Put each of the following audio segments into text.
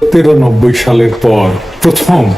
তিরানব্বই সালের পর প্রথম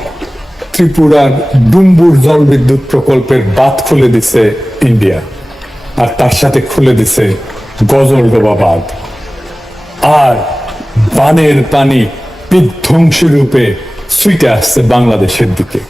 ত্রিপুরার ডুম্বুর জল বিদ্যুৎ প্রকল্পের বাঁধ খুলে দিছে ইন্ডিয়া, আর তার সাথে খুলে দিছে গজলডোবা বাঁধ। আর বানের পানি বিধ্বংসী রূপে ছুটে আসছে বাংলাদেশের দিকে।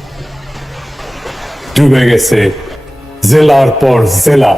ডুবে গেছে জেলার পর জেলা।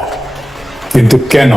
কিন্তু কেন?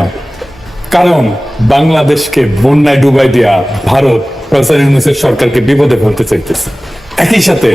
কারণ বাংলাদেশকে বন্যায় ডুবাই দিয়া ভারত প্রফেসর ইউনুসের সরকারকে বিপদে ফেলতে চাইতেছে। একই সাথে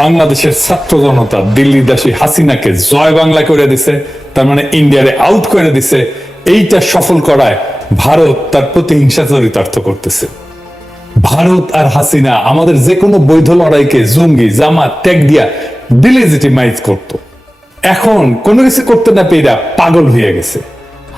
বাংলাদেশের ছাত্র জনতা দিল্লি দাসী হাসিনাকে জয় বাংলা করে দিছে, তার মানে ইন্ডিয়ারে আউট করে দিছে। এইটা সফল করায় ভারত তার প্রতিহিংসা চরিতার্থ করতেছে। ভারত আর হাসিনা আমাদের যে কোনো বৈধ লড়াইকে জঙ্গি, জামাত, ত্যাগ দিয়া ডিলেজিটিমাইজ করত। এখন কোনো কিছু করতে না পেয়ে পাগল হয়ে গেছে।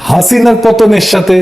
হাসিনার পতনের সাথে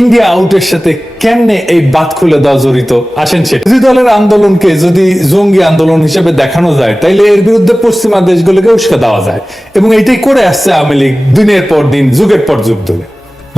ইন্ডিয়া আউটের সাথে কেমনে এই বাদ খুলে দেওয়া জড়িত? আসেন সে বিরোধী দলের আন্দোলনকে, যদি জঙ্গি আন্দোলন হিসেবে দেখানো যায়, তাইলে এর বিরুদ্ধে পশ্চিমা দেশগুলোকে উস্কে দেওয়া যায়। এবং এটাই করে আসছে আওয়ামী লীগ দিনের পর দিন, যুগের পর যুগ ধরে।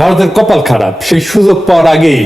ভারতের কপাল খারাপ। সেই সুযোগ পাওয়ার আগেই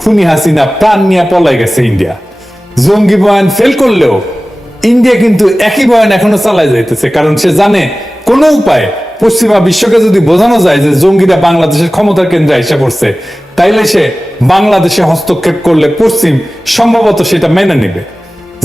খুনি হাসিনা প্রাণ নিয়ে পলাই গেছে ইন্ডিয়া। জঙ্গি বয়ান ফেল করলেও ইন্ডিয়া কিন্তু একই বয়ান এখনও চালায় যাইতেছে, কারণ সে জানে কোনো উপায় পশ্চিমা বিশ্বকে যদি বোঝানো যায় যে জঙ্গিরা বাংলাদেশের ক্ষমতার কেন্দ্রে এসে পড়ছে তাইলে সে বাংলাদেশে হস্তক্ষেপ করলে পশ্চিম সম্ভবত সেটা মেনে নেবে।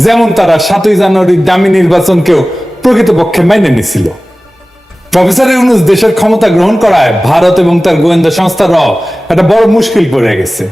যেমন তারা সাতই জানুয়ারির দামি নির্বাচনকেও প্রকৃতপক্ষে মেনে নিছিল। প্রফেসর ইউনুস দেশের ক্ষমতা গ্রহণ করায় ভারত এবং তার গোয়েন্দা সংস্থারাও একটা বড় মুশকিল পড়ে গেছে।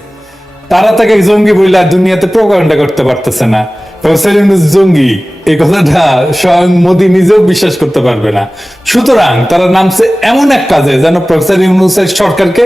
তারা তাকে জঙ্গি বইলা দুনিয়াতে প্রকাণ্ডা করতে পারতেছে না। প্রফেসর ইউনুস জঙ্গি, এই কথাটা স্বয়ং মোদী নিজেও বিশ্বাস করতে পারবে না। সুতরাং তারা নামছে এমন এক কাজে যেন প্রফেসর ইউনুসের সরকারকে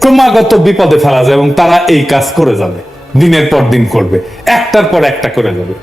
ক্রমাগত বিপদে ফেলা যায় এবং তারা এই কাজ করে যাবে। দিনের পর দিন করবে। একটার পর একটা করে যাবে।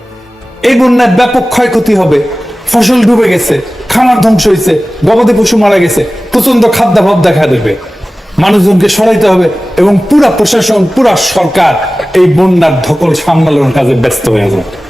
এই বন্যায় ব্যাপক ক্ষয়ক্ষতি হবে। ফসল ডুবে গেছে, খামার ধ্বংস হয়েছে, গবাদি পশু মারা গেছে প্রচণ্ড খাদ্যাভাব দেখা দেবে। মানুষজনকে সরাইতে হবে এবং পুরা প্রশাসন, পুরা সরকার এই বন্যার ধকল সামলানোর কাজে ব্যস্ত হয়ে যাবে।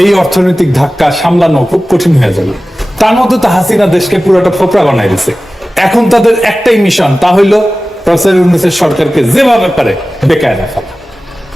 এই অর্থনৈতিক ধাক্কা সামলানো খুব কঠিন হয়ে যাবে। তার মধ্যে তো হাসিনা দেশকে পুরোটা ফোপড়া বানাই দিছে। এখন তাদের একটাই মিশন তা হইল প্রফেসর ইউনুসের সরকারকে যেভাবে পারে বেকায় রাখা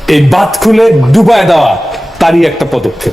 এই বাঁধ খুলে ডুবায় দেওয়া তারই একটা পদক্ষেপ।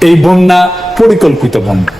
এই বন্যা পরিকল্পিত বন্যা।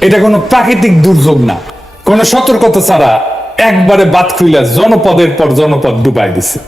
এটা কোনো প্রাকৃতিক দুর্যোগ না। কোনো সতর্কতা ছাড়া একবারে বাদ খুইলা জনপদের পর জনপদ ডুবাই দিছে।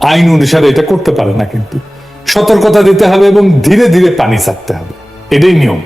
আইন অনুসারে এটা করতে পারে না কিন্তু। সতর্কতা দিতে হবে এবং ধীরে ধীরে পানি ছাড়তে হবে। এটাই নিয়ম।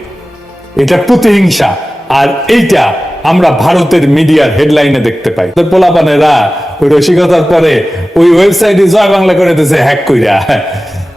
এটা প্রতিহিংসা। আর এইটা আমরা ভারতের মিডিয়ার হেডলাইনে দেখতে পাই। পোলাপানেরা ওই রসিকতার পরে ওই ওয়েবসাইটে জয় বাংলা করে দিয়েছে, হ্যাক কইরা।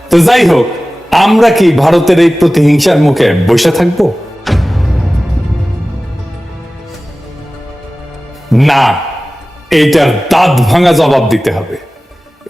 তো যাই হোক, আমরা কি ভারতের এই প্রতিহিংসার মুখে বসে থাকব? না, এইটার দাঁত ভাঙা জবাব দিতে হবে।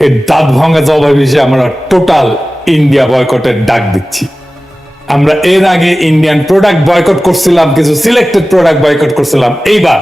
এই দাঁত ভাঙা জবাব হিসেবে আমরা টোটাল ইন্ডিয়া বয়কটের ডাক দিচ্ছি। আমরা এর আগে ইন্ডিয়ান প্রোডাক্ট বয়কট করছিলাম, কিছু সিলেক্টেড প্রোডাক্ট বয়কট করছিলাম। এইবার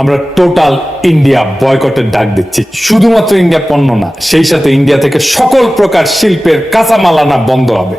আমরা টোটাল ইন্ডিয়া বয়কটের ডাক দিচ্ছি। শুধুমাত্র ইন্ডিয়া পণ্য না, সেই সাথে ইন্ডিয়া থেকে সকল প্রকার শিল্পের কাঁচামাল আনা বন্ধ হবে।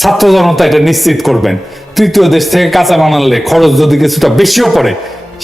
ছাত্র জনতা এটা নিশ্চিত করবেন। তৃতীয় দেশ থেকে কাঁচামাল আনলে খরচ যদি কিছুটা বেশিও পড়ে,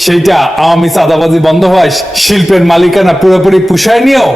সেইটা আওয়ামী চাঁদাবাজি বন্ধ হয়, শিল্পের মালিকানা পুরোপুরি পুষায় নিয়েও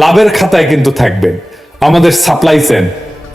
লাভের খাতায় কিন্তু থাকবেন। আমাদের সাপ্লাই চেন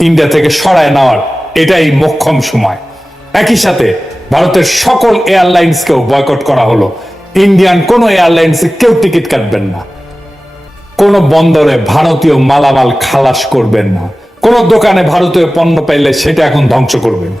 ইন্ডিয়া থেকে সরায় নেওয়ার এটাই মোক্ষম সময়। একই সাথে ভারতের সকল এয়ারলাইন্সকেও বয়কট করা হলো। ইন্ডিয়ান কোনো এয়ারলাইন্সে কেউ টিকিট কাটবেন না। কোন বন্দরে ভারতীয় মালামাল খালাস করবেন না। কোন দোকানে ভারতীয় পণ্য পাইলে সেটা এখন ধ্বংস করবেন।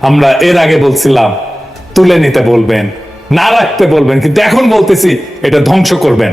আমরা এর আগে বলছিলাম, তুলে নিতে বলবেন, না রাখতে বলবেন, কিন্তু এখন বলতেছি এটা ধ্বংস করবেন।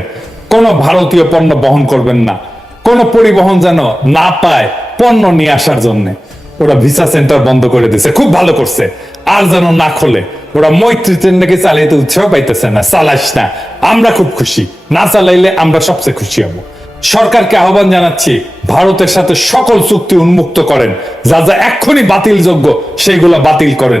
কোন ভারতীয় পণ্য বহন করবেন না। কোন পরিবহন যেন না পায় পণ্য নিয়ে আসার জন্য। ওরা ভিসা সেন্টার বন্ধ করে দিছে। খুব ভালো করছে। আর যেন না খোলে। ওরা মৈত্রী ট্রেন নাকি চালাইতে উৎসাহ পাইতেছে না, চালাস না। আমরা খুব খুশি। না চালাইলে আমরা সবচেয়ে খুশি হব। সরকারকে আহ্বান জানাচ্ছি, ভারতের সাথে সকল চুক্তি উন্মুক্ত করেন। যা যা এক্ষুনি বাতিলযোগ্য, সেইগুলো বাতিল করেন।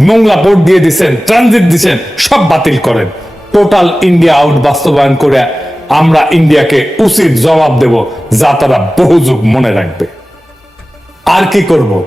মোংলা বোর্ড দিয়ে দিছেন, ট্রানজিট দিছেন, সব বাতিল করেন। টোটাল ইন্ডিয়া আউট বাস্তবায়ন করে আমরা ইন্ডিয়াকে উচিত জবাব দেব, যা তারা বহু যুগ মনে রাখবে। আর কি করব?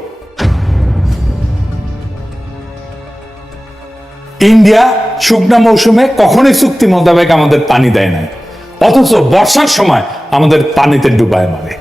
ইন্ডিয়া শুকনা মৌসুমে কখনোই চুক্তি মোতাবেক আমাদের পানি দেয় নাই। অথচ বর্ষার সময় আমাদের পানিতে ডুবায় মারে।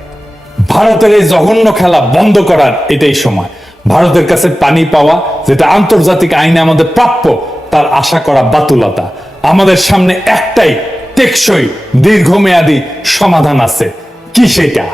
ভারতের এই জঘন্য খেলা বন্ধ করার এটাই সময়। ভারতের কাছে পানি পাওয়া, যেটা আন্তর্জাতিক আইনে আমাদের প্রাপ্য, তার আশা করা বাতুলতা। আমাদের সামনে একটাই টেকসই, দীর্ঘমেয়াদী সমাধান আছে। কি সেটা?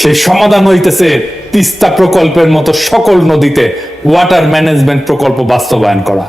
সেই সমাধান হইতেছে তিস্তা প্রকল্পের মতো সকল নদীতে ওয়াটার ম্যানেজমেন্ট প্রকল্প বাস্তবায়ন করা।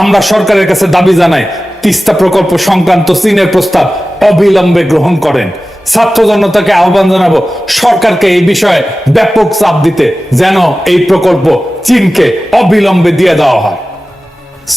আমরা সরকারের কাছে দাবি জানাই, তিস্তা প্রকল্প সংক্রান্ত চীনের প্রস্তাব অবিলম্বে গ্রহণ করেন। ছাত্র জনতাকে আহ্বান জানাব, সরকারকে এই বিষয়ে ব্যাপক চাপ দিতে যেন এই প্রকল্প চীনকে অবিলম্বে দিয়ে দেওয়া হয়।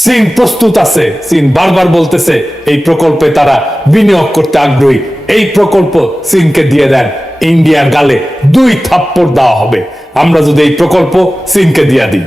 চীন প্রস্তুত আছে, চীন বারবার বলতেছে, এই প্রকল্পে তারা বিনিয়োগ করতে আগ্রহী। এই প্রকল্প চীনকে দিয়ে দেন। ইন্ডিয়ার গালে দুই থাপ্পড় দেওয়া হবে। আমরা যদি এই প্রকল্প চীনকে দিয়ে দিই।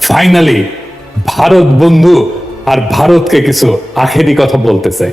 ফাইনালি ভারত বন্ধু আর ভারতকে কিছু আখেরি কথা বলতে চাই।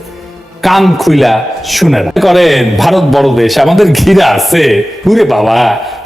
কান খুইলা শুনে করেন ভারত বড় দেশ আমাদের ঘিরা আছে। পুরে বাবা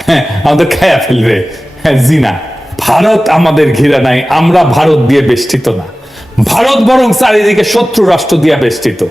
হ্যাঁ, আমাদের খায়া ফেলবে। হ্যাঁ, জি না ভারত আমাদের ঘিরা নাই আমরা ভারত দিয়ে বেষ্টিত না। ভারত বরং চারিদিকে শত্রু রাষ্ট্র দিয়ে বেষ্টিত।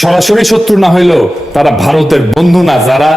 সরাসরি শত্রু না হইলেও তারা ভারতের বন্ধু না, যারা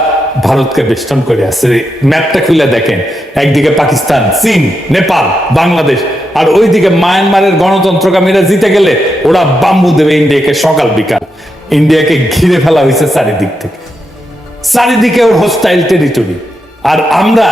ভারতকে বেষ্টন করে আছে। ম্যাপটা খুলে দেখেন। একদিকে পাকিস্তান, চীন, নেপাল, বাংলাদেশ। আর ওইদিকে মায়ানমারের গণতন্ত্রকামীরা জিতে গেলে ওরা বাম্বু দেবে ইন্ডিয়াকে সকাল বিকাল। ইন্ডিয়াকে ঘিরে ফেলা হয়েছে চারিদিক থেকে। চারিদিকে ওর হোস্টাইল টেরিটরি আর আমরা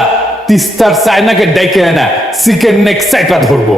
তিস্তার চায়নাকে ডেকে না চিকেন নেক চাইপা ধরবো।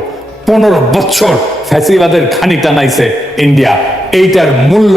পনেরো বছর ফ্যাসিবাদের খানি টানাইছে ইন্ডিয়া। এইটার মূল্য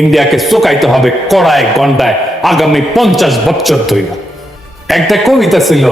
ইন্ডিয়াকে চোকাইতে হবে কড়ায় গন্ডায় আগামী পঞ্চাশ বছর ধরে। একটা কবিতা ছিল,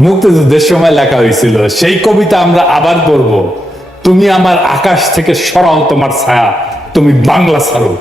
মুক্তিযুদ্ধের সময় লেখা হয়েছিল, সেই কবিতা আমরা আবার পড়ব। তুমি আমার আকাশ থেকে সরাও তোমার ছায়া, তুমি বাংলা ছাড়ো।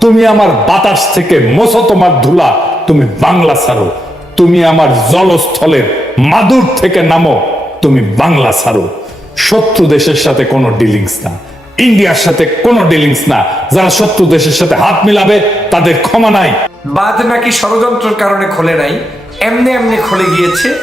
তুমি আমার বাতাস থেকে মোছো তোমার ধুলা, তুমি বাংলা ছাড়ো। তুমি আমার জলস্থলের মাদুর থেকে নামো, তুমি বাংলা ছাড়ো। শত্রু দেশের সাথে কোনো ডিলিংস না। ইন্ডিয়ার সাথে কোনো ডিলিংস না। যারা শত্রু দেশের সাথে হাত মিলাবে, তাদের ক্ষমা নাই। বাঁধ নাকি ষড়যন্ত্রের কারণে খোলে নাই। এমনি এমনি খুলে গিয়েছে।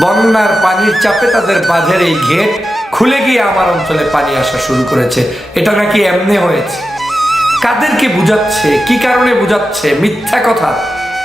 বন্যার পানির চাপে তাদের বাঁধের এই ঘেট খুলে গিয়ে আমার অঞ্চলে পানি আসা শুরু করেছে। এটা নাকি এমনি হয়েছে? কাদেরকে বুঝাচ্ছে? কি কারণে বুঝাচ্ছে? মিথ্যা কথা।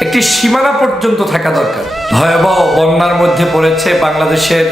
একটি সীমানা পর্যন্ত থাকা দরকার। ভয়াবহ বন্যার মধ্যে পড়েছে বাংলাদেশের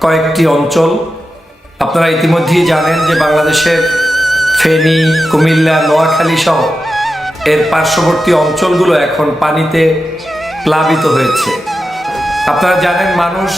কয়েকটি অঞ্চল। আপনারা ইতিমধ্যেই জানেন যে বাংলাদেশের ফেনী, কুমিল্লা, নোয়াখালী সহ এর পার্শ্ববর্তী অঞ্চলগুলো এখন পানিতে প্লাবিত হয়েছে। আপনারা জানেন মানুষ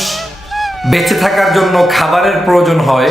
বেঁচে থাকার জন্য খাবারের প্রয়োজন হয়,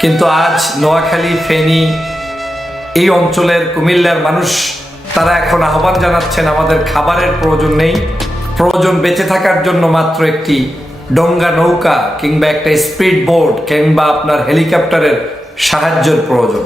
কিন্তু আজ নোয়াখালী, ফেনী এই অঞ্চলের কুমিল্লার মানুষ, তারা এখন আহ্বান জানাচ্ছেন, আমাদের খাবারের প্রয়োজন নেই। প্রয়োজন বেঁচে থাকার জন্য মাত্র একটি ডঙ্গা নৌকা কিংবা একটা স্পিড বোট কিংবা আপনার হেলিকপ্টারের সাহায্যের প্রয়োজন।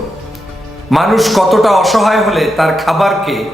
মানুষ কতটা অসহায় হলে তার খাবারকে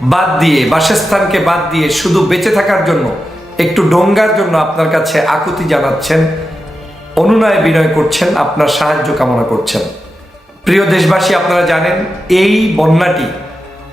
বাদ দিয়ে, বাসস্থানকে বাদ দিয়ে শুধু বেঁচে থাকার জন্য একটু ডোঙ্গার জন্য আপনার কাছে আকুতি জানাচ্ছেন, অনুনয় বিনয় করছেন, আপনার সাহায্য কামনা করছেন। প্রিয় দেশবাসী, আপনারা জানেন, এই বন্যাটি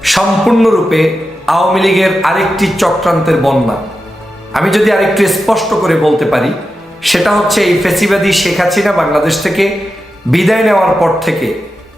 সম্পূর্ণরূপে আওয়ামী লীগের আরেকটি চক্রান্তের বন্যা। আমি যদি আরেকটু স্পষ্ট করে বলতে পারি, সেটা হচ্ছে এই ফেসিবাদী শেখ হাসিনা বাংলাদেশ থেকে বিদায় নেওয়ার পর থেকে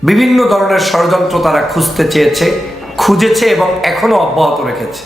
বিভিন্ন ধরনের ষড়যন্ত্র তারা খুঁজতে চেয়েছে, খুঁজেছে এবং এখনও অব্যাহত রেখেছে।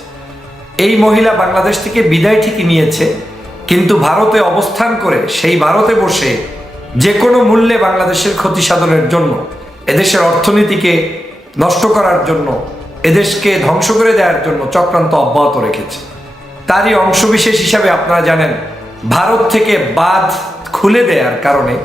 এই মহিলা বাংলাদেশ থেকে বিদায় ঠিকই নিয়েছে, কিন্তু ভারতে অবস্থান করে সেই ভারতে বসে যে কোনো মূল্যে বাংলাদেশের ক্ষতি সাধনের জন্য, এদেশের অর্থনীতিকে নষ্ট করার জন্য, এদেশকে ধ্বংস করে দেওয়ার জন্য চক্রান্ত অব্যাহত রেখেছে। তারই অংশবিশেষ হিসাবে আপনারা জানেন, ভারত থেকে বাঁধ খুলে দেওয়ার কারণে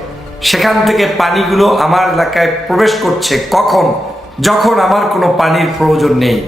সেখান থেকে পানিগুলো আমার এলাকায় প্রবেশ করছে কখন, যখন আমার কোনো পানির প্রয়োজন নেই।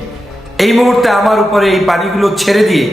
এই মুহূর্তে আমার উপরে এই পানিগুলো ছেড়ে দিয়ে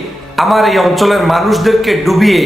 আমার এই অঞ্চলের মানুষদেরকে ডুবিয়ে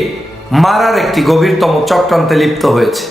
মারার একটি গভীরতম চক্রান্তে লিপ্ত হয়েছে।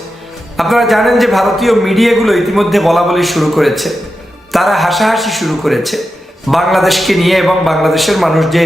আপনারা জানেন যে ভারতীয় মিডিয়াগুলো ইতিমধ্যে বলা বলি শুরু করেছে। তারা হাসাহাসি শুরু করেছে। বাংলাদেশকে নিয়ে এবং বাংলাদেশের মানুষ যে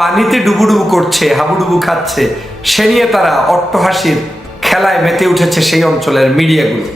পানিতে ডুবুডুবু করছে, হাবুডুবু খাচ্ছে। সে নিয়ে তারা অট্টহাসির খেলায় মেতে উঠেছে সেই অঞ্চলের মিডিয়াগুলো।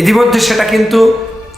ইতিমধ্যে সেটা কিন্তু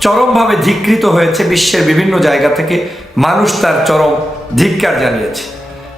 চরমভাবে ধিকৃত হয়েছে বিশ্বের বিভিন্ন জায়গা থেকে। মানুষ তার চরম ধিক্কার জানিয়েছে।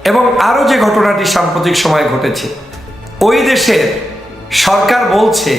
এবং আরও যে ঘটনাটি সাম্প্রতিক সময়ে ঘটেছে, ওই দেশের সরকার বলছে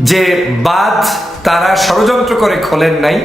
যে বাঁধ তারা ষড়যন্ত্র করে খোলেন নাই,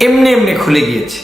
এমনি এমনি খুলে গিয়েছে।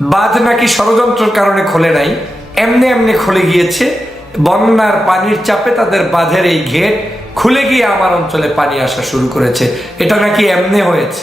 বাঁধ নাকি ষড়যন্ত্রের কারণে খোলে নাই এমনি এমনি খুলে গিয়েছে। বন্যার পানির চাপে তাদের বাঁধের এই ঘেট খুলে গিয়ে আমার অঞ্চলে পানি আসা শুরু করেছে। এটা নাকি এমনি হয়েছে?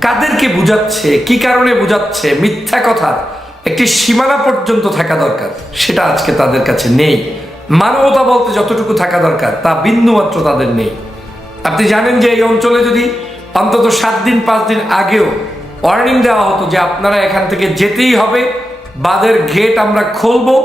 কাদেরকে বুঝাচ্ছে? কি কারণে বুঝাচ্ছে? মিথ্যা কথা। একটি সীমানা পর্যন্ত থাকা দরকার। সেটা আজকে তাদের কাছে নেই। মানবতা বলতে যতটুকু থাকা দরকার, তা বিন্দুমাত্র তাদের নেই। আপনি জানেন যে এই অঞ্চলে যদি অন্তত সাত দিন, পাঁচ দিন আগেও ওয়ার্নিং দেওয়া হতো যে আপনারা এখান থেকে যেতেই হবে বাঁধের গেট আমরা খুলবো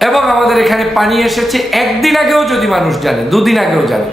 এবং আমাদের এখানে পানি এসেছে। একদিন আগেও যদি মানুষ জানে, দুদিন আগেও জানে,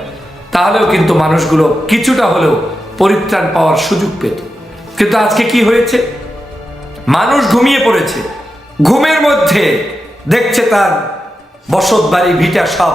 তাহলেও কিন্তু মানুষগুলো কিছুটা হলেও পরিত্রাণ পাওয়ার সুযোগ পেত। কিন্তু আজকে কি হয়েছে? মানুষ ঘুমিয়ে পড়েছে। ঘুমের মধ্যে দেখছে তার বসত বাড়ি ভিটা সব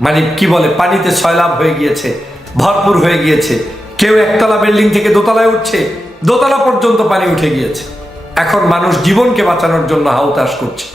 মানে কি বলে, পানিতে ছয়লাভ হয়ে গিয়েছে, ভরপুর হয়ে গিয়েছে। কেউ একতলা বিল্ডিং থেকে দোতলায় উঠছে, দোতলা পর্যন্ত পানি উঠে গিয়েছে। এখন মানুষ জীবনকে বাঁচানোর জন্য হাউতাস করছে।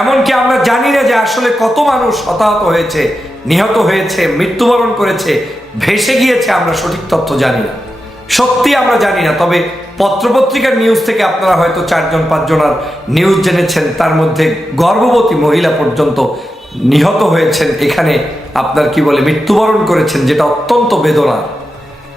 এমনকি আমরা জানি না যে আসলে কত মানুষ হতাহত হয়েছে, নিহত হয়েছে, মৃত্যুবরণ করেছে, ভেসে গিয়েছে, আমরা সঠিক তথ্য জানি না। সত্যি আমরা জানি না, তবে পত্রপত্রিকার নিউজ থেকে আপনারা হয়তো চারজন পাঁচজনার নিউজ জেনেছেন, তার মধ্যে গর্ভবতী মহিলা পর্যন্ত নিহত হয়েছেন। এখানে আপনার কি বলে, মৃত্যুবরণ করেছেন, যেটা অত্যন্ত বেদনা।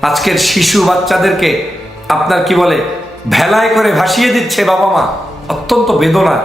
আজকের শিশু বাচ্চাদেরকে আপনার কি বলে ভেলায় করে ভাসিয়ে দিচ্ছে বাবা মা। অত্যন্ত বেদনা।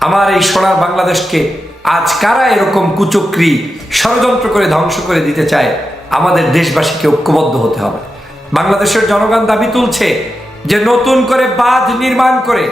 আমার এই সোনার বাংলাদেশকে আজ কারা এরকম কুচক্রি ষড়যন্ত্র করে ধ্বংস করে দিতে চায়, আমাদের দেশবাসীকে ঐক্যবদ্ধ হতে হবে। বাংলাদেশের জনগণ দাবি তুলছে যে নতুন করে বাঁধ নির্মাণ করে,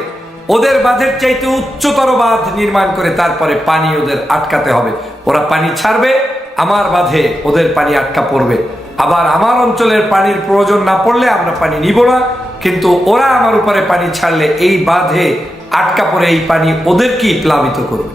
ওদের বাঁধের চাইতে উচ্চতর বাঁধ নির্মাণ করে তারপরে পানি ওদের আটকাতে হবে। ওরা পানি ছাড়বে, আমার বাঁধে ওদের পানি আটকা পড়বে। আবার আমার অঞ্চলের পানির প্রয়োজন না পড়লে আমরা পানি নিব না। কিন্তু ওরা আমার উপরে পানি ছাড়লে এই বাঁধে আটকা পড়ে এই পানি ওদেরকেই প্লাবিত করবে।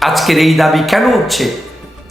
আজকের এই দাবি কেন উঠছে?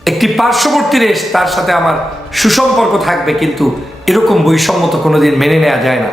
একটি পার্শ্ববর্তী দেশ, তার সাথে আমার সুসম্পর্ক থাকবে, কিন্তু এরকম বৈষম্য তো কোনোদিন মেনে নেওয়া যায় না।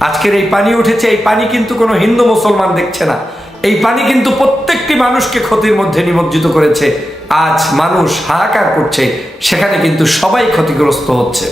আজকের এই পানি উঠেছে, এই পানি কিন্তু কোনো হিন্দু মুসলমান দেখছে না। এই পানি কিন্তু প্রত্যেকটি মানুষকে ক্ষতির মধ্যে নিমজ্জিত করেছে। আজ মানুষ হাহাকার করছে, সেখানে কিন্তু সবাই ক্ষতিগ্রস্ত হচ্ছে।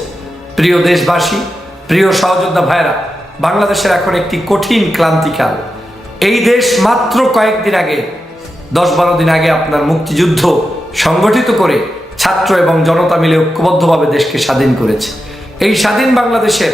প্রিয় দেশবাসী, প্রিয় সহযোদ্ধা ভাইরা বাংলাদেশের এখন একটি কঠিন ক্লান্তিকাল। এই দেশ মাত্র কয়েকদিন আগে দশ বারো দিন আগে আপনার মুক্তিযুদ্ধ সংগঠিত করে ছাত্র এবং জনতা মিলে ঐক্যবদ্ধভাবে দেশকে স্বাধীন করেছে। এই স্বাধীন বাংলাদেশের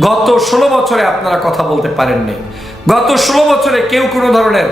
গত ষোলো বছরে আপনারা কথা বলতে পারেন নাই। গত ষোলো বছরে কেউ কোনো ধরনের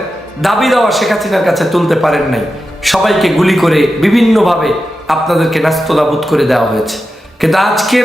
দাবি দেওয়া শেখ হাসিনার কাছে তুলতে পারেন নাই। সবাইকে গুলি করে বিভিন্নভাবে আপনাদেরকে নাস্তলাবুত করে দেওয়া হয়েছে। কিন্তু আজকে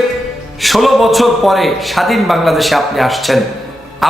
ষোলো বছর পরে স্বাধীন বাংলাদেশে আপনি আসছেন,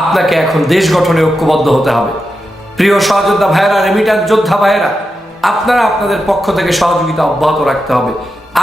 আপনাকে এখন দেশ গঠনে ঐক্যবদ্ধ হতে হবে। প্রিয় সহযোদ্ধা ভাইয়েরা রেমিটার যোদ্ধা ভাইয়েরা, আপনারা আপনাদের পক্ষ থেকে সহযোগিতা অব্যাহত রাখতে হবে।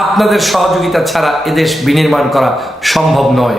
আপনাদের সহযোগিতা ছাড়া এদেশ বিনির্মাণ করা সম্ভব নয়।